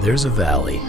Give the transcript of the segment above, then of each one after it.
There's a valley,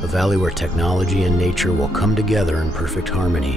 a valley where technology and nature will come together in perfect harmony,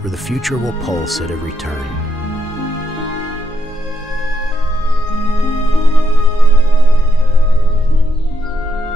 where the future will pulse at every turn.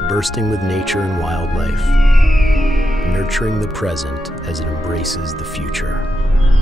Bursting with nature and wildlife, nurturing the present as it embraces the future.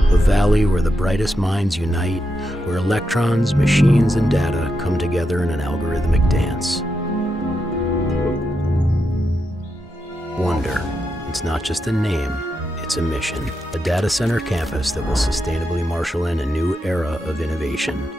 A valley where the brightest minds unite, where electrons, machines, and data come together in an algorithmic dance. Wonder. It's not just a name, it's a mission. A data center campus that will sustainably marshal in a new era of innovation.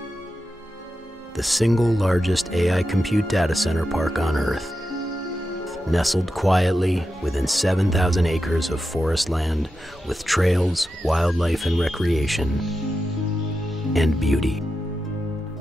The single largest AI compute data center park on Earth. Nestled quietly within 7,000 acres of forest land with trails, wildlife, and recreation, and beauty.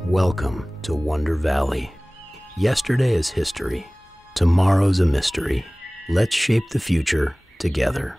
Welcome to Wonder Valley. Yesterday is history. Tomorrow's a mystery. Let's shape the future together.